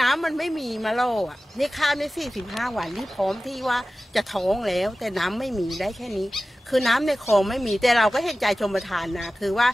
น้ำมันไม่มีมาโลอะนี่ข้าวในสี่สิบห้าวันนี่พร้อมที่ว่าจะท้องแล้ว แต่น้ำไม่มีได้แค่นี้ คือน้ำในคลองไม่มี แต่เราก็เห็นใจชมประทานนะคือว่า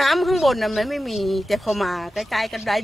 น้ำข้างบนน่ะมันไม่มี แต่พอมาใกล้ๆกันได้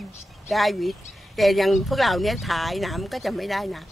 ได้วิทย์แต่อยังพวกเราเนี่ยท้ายน้ำก็จะไม่ได้นะ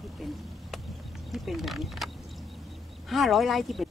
ที่เป็นที่เป็นแบบนี้ห้าร้อยไร่ที่เป็น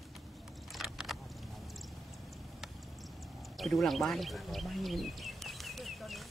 ไปดูหลังบ้าน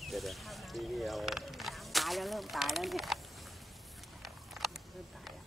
เลยหลังบ้านนี่ตายแล้วเริ่มตายแล้วเนี่ยเริ่มตายแล้ว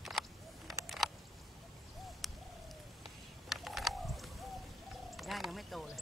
หญ้ายังไม่โตเลย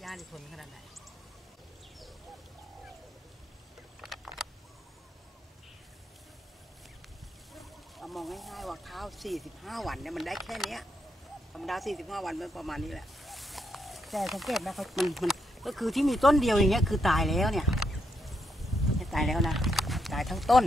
หญ้าจะทนขนาดไหนเรามองง่ายๆว่าข้าว 45 วันเนี่ยมันได้แค่เนี้ยธรรมดา 45 วันมันประมาณนี้แหละ แต่สังเกตไหมเขามันมัน ก็คือที่มีต้นเดียวอย่างเงี้ยคือตายแล้วเนี่ยเนี่ยตายแล้วนะตายทั้งต้น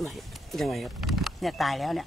ไม่ยังไงครับเนี่ยตายแล้วเนี่ย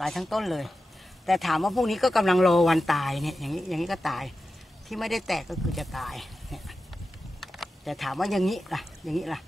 ตายทั้งต้นเลย แต่ถามว่าพวกนี้ก็กำลังรอวันตายเนี่ยอย่างนี้อย่างนี้ก็ตาย ที่ไม่ได้แตกก็คือจะตายเนี่ยแต่ถามว่าอย่างนี้ล่ะ อย่างนี้ล่ะ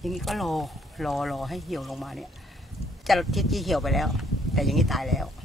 อย่างนี้ก็รอรอรอให้เหี่ยวลงมาเนี่ยจะที่ที่เหี่ยวไปแล้ว แต่อย่างนี้ตายแล้วก็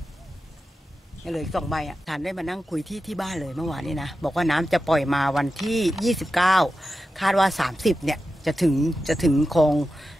เลยสองใบอะทานได้มานั่งคุยที่ที่บ้านเลยเมื่อวานนี้นะ บอกว่าน้ำจะปล่อยมาวันที่ 29 คาดว่า 30 เนี่ย จะถึงจะถึงคลอง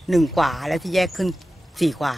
หนึ่งกว่าแล้วที่แยกขึ้นสี่กว่า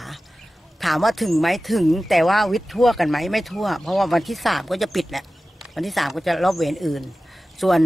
ถามว่าถึงไหมถึง แต่ว่าวิทย์ทั่วกันไหมไม่ทั่ว เพราะว่าวันที่สามก็จะปิดแหละวันที่สามก็จะรอบเวรอื่น ส่วน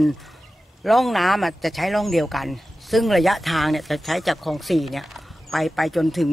ร่องน้ำอะจะใช้ร่องเดียวกัน ซึ่งระยะทางเนี่ยจะใช้จากคลองสี่เนี่ย ไปไปจนถึง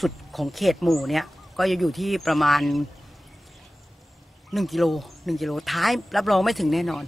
สุดของเขตหมู่เนี่ยก็จะอยู่ที่ประมาณ หนึ่งกิโลหนึ่งกิโลท้ายรับรองไม่ถึงแน่นอน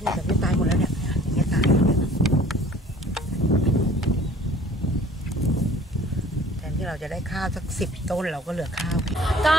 นี่แต่ไม่ตายหมดแล้วเนี่ยอย่างเงี้ยตายหมดแล้วเนี่ยแที่เราจะได้ข้าวสักสิบต้นเราก็เหลือข้าว ก็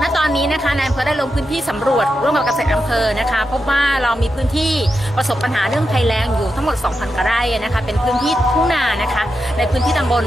ณตอนนี้นะคะนายอำเภอได้ลงพื้นที่สำรวจร่วมกับเกษตรอำเภอนะคะ พบว่าเรามีพื้นที่ประสบปัญหาเรื่องภัยแล้งอยู่ทั้งหมด 2,000กว่าไร่นะคะ เป็นพื้นที่ทุ่งนานะคะ ในพื้นที่ตำบล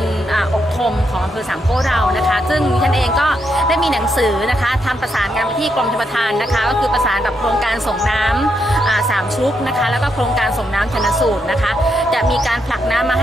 ออกทมของอำเภอสามโคกเรานะคะ ซึ่งฉันเองก็ได้มีหนังสือนะคะทำประสานงานไปที่กรมชลประทานนะคะ ก็คือประสานกับโครงการส่งน้ำอ่าสามชุกนะคะ แล้วก็โครงการส่งน้ำชนสูตรนะคะ จะมีการผลักน้ำมาให้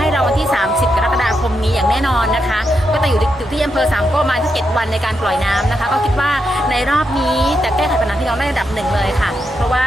คมนี้อย่างแน่นอนนะคะ ก็จะอยู่อยู่ที่อำเภอสามโก้ประมาที่7วันในการปล่อยน้ำนะคะ ก็คิดว่าในรอบนี้จะแก้ไขปัญหาที่น้องได้ระดับหนึ่งเลยค่ะ เพราะว่า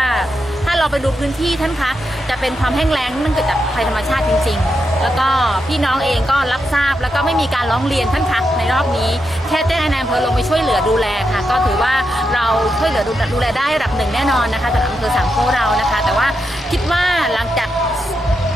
ถ้าเราไปดูพื้นที่ท่านคะจะเป็นความแห้งแล้งที่มันเกิดจากภัยธรรมชาติจริง ๆ แล้วก็พี่น้องเองก็รับทราบแล้วก็ไม่มีการร้องเรียนท่านคะในรอบนี้แค่แจ้งให้นายอำเภอลงไปช่วยเหลือดูแลค่ะ ก็ถือว่าเราช่วยเหลือดูดูแลได้ระดับหนึ่งแน่นอนนะคะสำหรับอำเภอสามโคกเรานะคะ แต่ว่าคิดว่าหลังจาก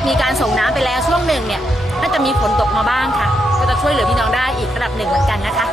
มีการส่งน้ำไปแล้วช่วงหนึ่งเนี่ย น่าจะมีฝนตกมาบ้างค่ะ ก็จะช่วยเหลือพี่น้องได้อีกระดับหนึ่งเหมือนกันนะคะ